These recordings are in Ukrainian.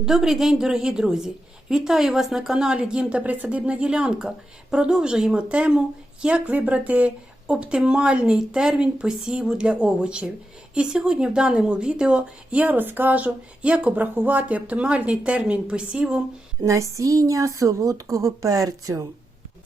Добрий день, дорогі друзі! Вітаю вас на каналі Дім та Присадибна ділянка. Продовжуємо тему, як вибрати оптимальний термін посіву для овочів. І сьогодні в даному відео я розкажу, як обрахувати оптимальний термін посіву насіння солодкого перцю.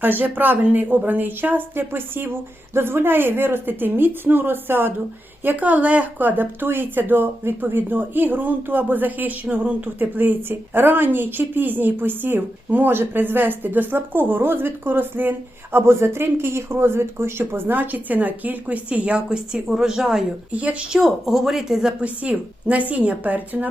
Адже правильний обраний час для посіву дозволяє виростити міцну розсаду, яка легко адаптується до відповідного і ґрунту або захищеного ґрунту в теплиці. Ранній чи пізній посів може призвести до слабкого розвитку рослин або затримки їх розвитку, що позначиться на кількості якості урожаю. Якщо говорити за посів насіння перцю на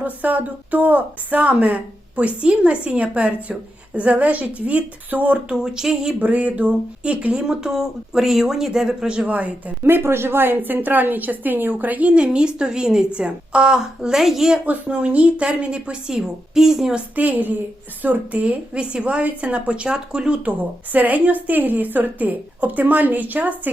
розсаду, то саме посів насіння перцю залежить від сорту чи гібриду і клімату в регіоні, де ви проживаєте. Ми проживаємо в центральній частині України, місто Вінниця, але є основні терміни посіву. Пізньостиглі сорти висіваються на початку лютого. Середньостиглі сорти оптимальний час це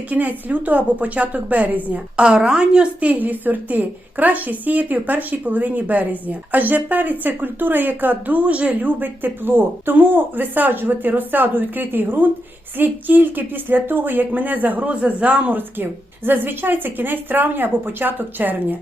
кінець лютого або початок березня. А ранньостиглі сорти краще сіяти у першій половині березня. Адже перець це культура, яка дуже любить тепло. Тому висаджувати розсаду у відкритий ґрунт слід тільки після того, як мене загроза заморозків. Зазвичай це кінець травня або початок червня.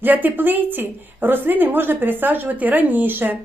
Для теплиці рослини можна пересаджувати раніше.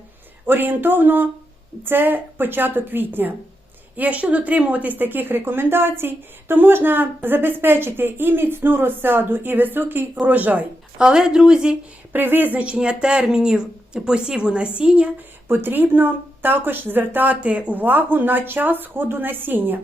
Орієнтовно це початок квітня. Якщо дотримуватись таких рекомендацій, то можна забезпечити і міцну розсаду, і високий урожай. Але, друзі, при визначенні термінів посіву насіння потрібно також звертати увагу на час сходу насіння.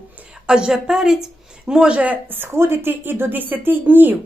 Адже перець може сходити і до 10 днів.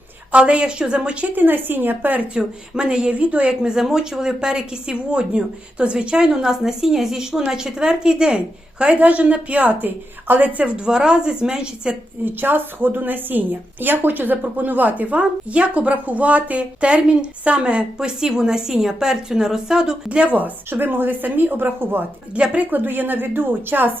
Але якщо замочити насіння перцю, в мене є відео, як ми замочували перекисі водню, то, звичайно, у нас насіння зійшло на четвертий день, хай навіть на п'ятий, але це в два рази зменшиться час сходу насіння. Я хочу запропонувати вам, як обрахувати термін саме посіву насіння перцю на розсаду для вас, щоб ви могли самі обрахувати. Для прикладу, я наведу час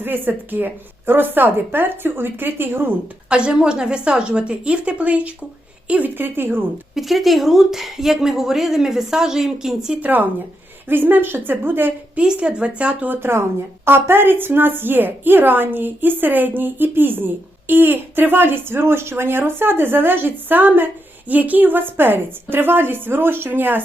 висадки розсади перцю у відкритий ґрунт, адже можна висаджувати і в тепличку і відкритий ґрунт. Відкритий ґрунт, як ми говорили, ми висаджуємо в кінці травня. Візьмемо, що це буде після 20 травня. А перець в нас є і ранній, і середній, і пізній. І тривалість вирощування розсади залежить саме, який у вас перець. Тривалість вирощування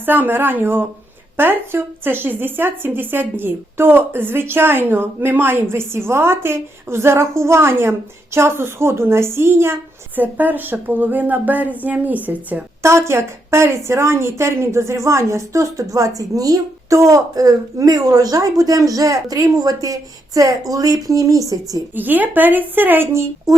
саме раннього перцю це 60-70 днів. То, звичайно, ми маємо висівати з зарахуванням часу сходу насіння. Це перша половина березня місяця. Так як перець ранній термін дозрівання 100-120 днів, то е, ми урожай будемо вже отримувати це у липні місяці. Є перець середній. У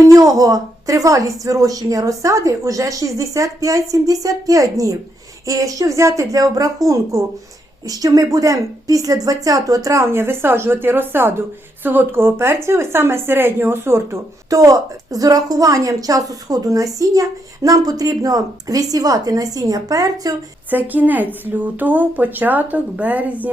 нього тривалість вирощування розсади уже 65-75 днів. І якщо взяти для обрахунку, що ми будемо після 20 травня висаджувати розсаду солодкого перцю, саме середнього сорту, то з урахуванням часу сходу насіння нам потрібно висівати насіння перцю. Це кінець лютого, початок березня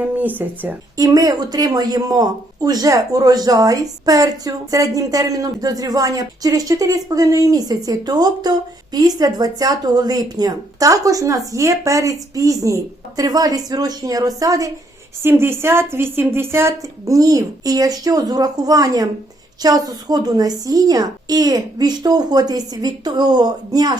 місяця. І ми отримаємо уже урожай з перцю середнім терміном дозрівання через 4,5 місяці, тобто після 20 липня. Також у нас є перець пізній. Тривалість вирощення розсади 70-80 днів. І якщо з урахуванням часу сходу насіння і відштовхуватись від того дня,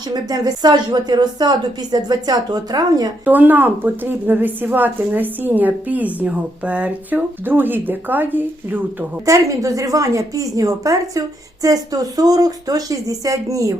що ми будемо висаджувати розсаду після 20 травня, то нам потрібно висівати насіння пізнього перцю в другій декаді лютого. Термін дозрівання пізнього перцю це 140-160 днів.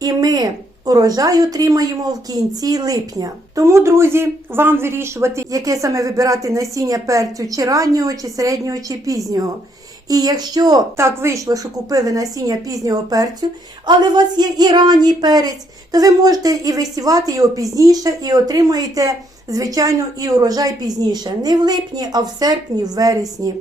І ми урожай отримаємо в кінці липня. Тому, друзі, вам вирішувати, яке саме вибирати насіння перцю, чи раннього, чи середнього, чи пізнього. І якщо так вийшло, що купили насіння пізнього перцю, але у вас є і ранній перець, то ви можете і висівати його пізніше, і отримаєте, звичайно, і урожай пізніше. Не в липні, а в серпні, в вересні.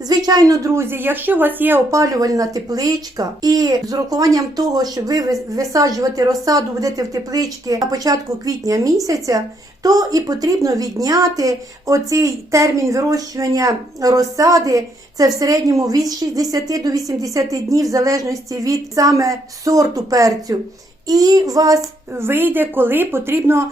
Звичайно, друзі, якщо у вас є опалювальна тепличка, і з урахуванням того, що ви висаджувати розсаду будете в тепличці на початку квітня місяця, то і потрібно відняти оцей термін вирощування розсади. Це в середньому від 60 до 80 днів, в залежності від саме сорту перцю. І вас вийде, коли потрібно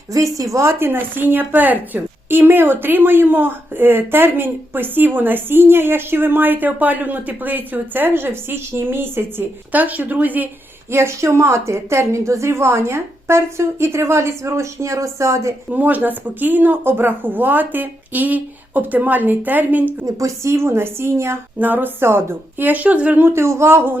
висівати насіння перцю. І ми отримаємо е, термін посіву насіння, якщо ви маєте опалювальну теплицю, це вже в січні місяці. Так що, друзі, якщо мати термін дозрівання перцю і тривалість вирощення розсади, можна спокійно обрахувати і оптимальний термін посіву насіння на розсаду. І якщо звернути увагу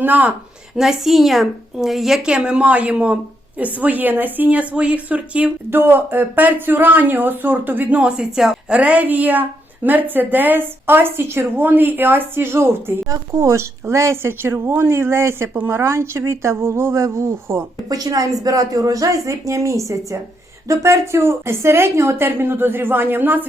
на насіння, яке ми маємо своє насіння своїх сортів. До е, перцю раннього сорту відноситься ревія, мерцедес, асті червоний і асті жовтий. Також Леся червоний, Леся помаранчевий та волове вухо. Починаємо збирати урожай з липня місяця. До перцю середнього терміну дозрівання в нас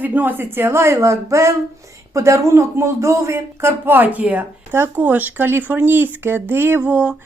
відноситься лайлак бел, подарунок Молдови, Карпатія. Також каліфорнійське диво,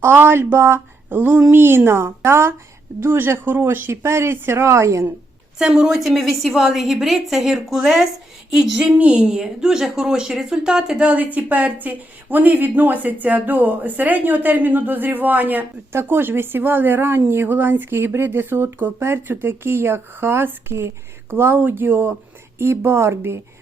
Альба, Луміна та дуже хороший перець Раєн. Цьому році ми висівали гібрид, це Геркулес і Джеміні. Дуже хороші результати дали ці перці. Вони відносяться до середнього терміну дозрівання. Також висівали ранні голландські гібриди солодкого перцю, такі як Хаскі, Клаудіо і Барбі.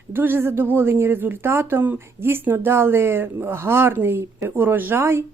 Дуже задоволені результатом. Дійсно дали гарний урожай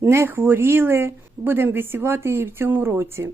не хворіли. Будемо висівати її в цьому році.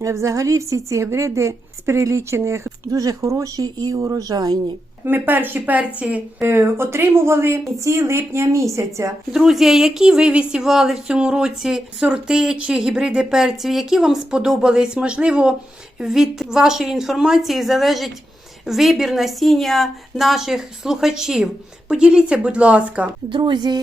Взагалі, всі ці гібриди з перелічених дуже хороші і урожайні. Ми перші перці е, отримували в кінці липня місяця. Друзі, які ви висівали в цьому році сорти чи гібриди перців, які вам сподобались? Можливо, від вашої інформації залежить вибір насіння наших слухачів. Поділіться, будь ласка, друзі,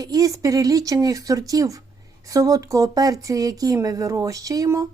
із перелічених сортів солодкого перцю, який ми вирощуємо,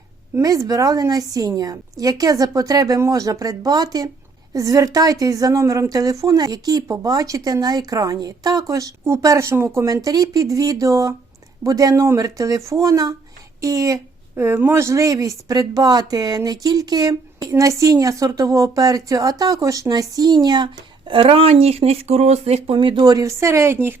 ми збирали насіння, яке за потреби можна придбати. Звертайтесь за номером телефона, який побачите на екрані. Також у першому коментарі під відео буде номер телефона і е, можливість придбати не тільки насіння сортового перцю, а також насіння ранніх низькорослих помідорів, середніх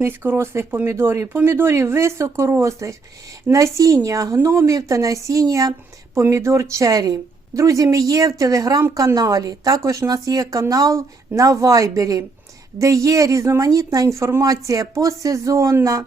низькорослих помідорів, помідорів високорослих, насіння гномів та насіння помідор черрі. Друзі, ми є в телеграм-каналі. Також у нас є канал на Вайбері, де є різноманітна інформація посезонна.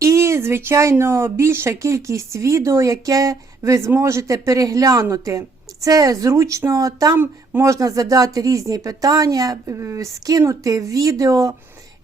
І, звичайно, більша кількість відео, яке ви зможете переглянути. Це зручно, там можна задати різні питання, е, скинути відео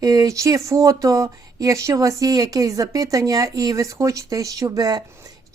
е, чи фото, якщо у вас є якесь запитання, і ви хочете, щоб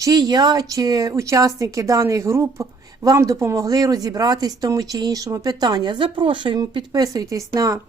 чи я, чи учасники даних груп вам допомогли розібратись в тому чи іншому питанні. Запрошуємо, підписуйтесь на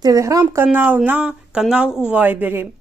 телеграм-канал, на канал у Вайбері.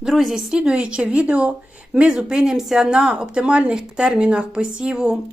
Друзі, слідуюче відео ми зупинимося на оптимальних термінах посіву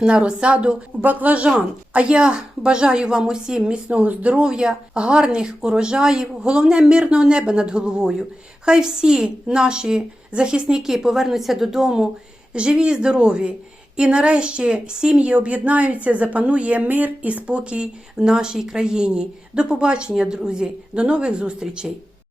на розсаду баклажан. А я бажаю вам усім міцного здоров'я, гарних урожаїв, головне мирного неба над головою. Хай всі наші захисники повернуться додому, живі і здорові. І нарешті сім'ї об'єднаються, запанує мир і спокій в нашій країні. До побачення, друзі, до нових зустрічей!